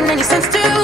making any sense to